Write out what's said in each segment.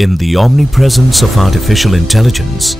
In the omnipresence of artificial intelligence,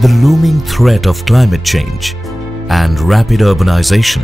the looming threat of climate change and rapid urbanization,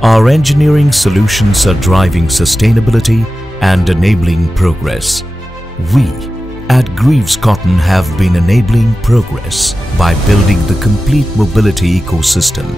our engineering solutions are driving sustainability and enabling progress. We at Greaves Cotton have been enabling progress by building the complete mobility ecosystem.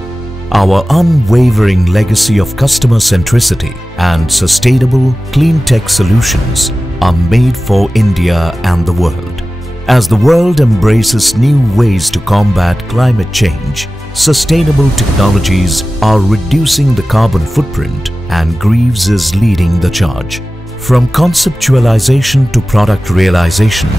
Our unwavering legacy of customer centricity and sustainable clean tech solutions are made for India and the world. As the world embraces new ways to combat climate change, sustainable technologies are reducing the carbon footprint and Greaves is leading the charge. From conceptualization to product realization,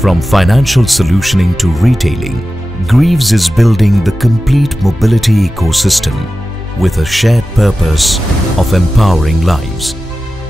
from financial solutioning to retailing, Greaves is building the complete mobility ecosystem with a shared purpose of empowering lives.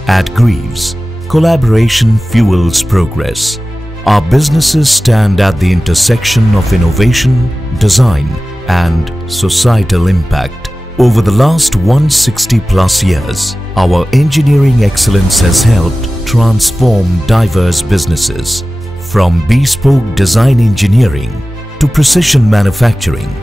At Greaves, collaboration fuels progress. Our businesses stand at the intersection of innovation, design and societal impact. Over the last 160 plus years, our engineering excellence has helped transform diverse businesses. From bespoke design engineering to precision manufacturing,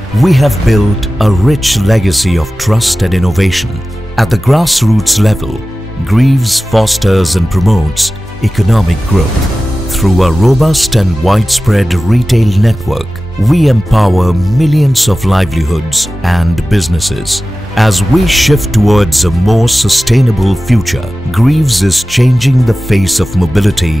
we have built a rich legacy of trust and innovation. At the grassroots level, Greaves fosters and promotes economic growth. Through a robust and widespread retail network, we empower millions of livelihoods and businesses. As we shift towards a more sustainable future, Greaves is changing the face of mobility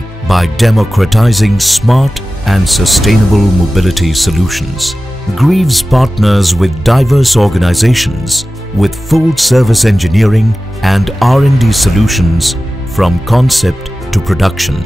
by democratizing smart and sustainable mobility solutions. Greaves partners with diverse organizations with full service engineering and R&D solutions from concept to production.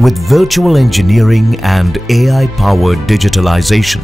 With virtual engineering and AI-powered digitalization,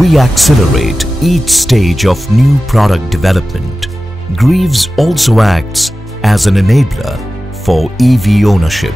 we accelerate each stage of new product development. Greaves also acts as an enabler for EV ownership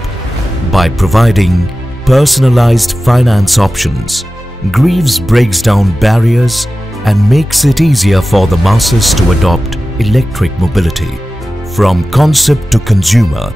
by providing personalized finance options. Greaves breaks down barriers and makes it easier for the masses to adopt electric mobility. From concept to consumer,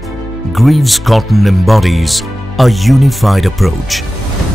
Greaves Cotton embodies a unified approach,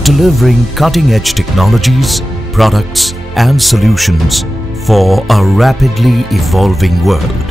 delivering cutting-edge technologies, products and solutions for a rapidly evolving world.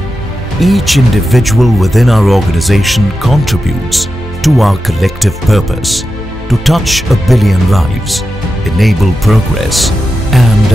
Each individual within our organization contributes to our collective purpose to touch a billion lives, enable progress and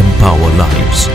lives.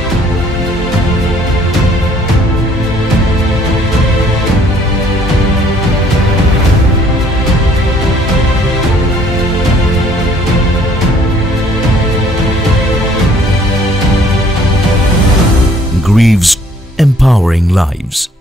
Greaves Empowering Lives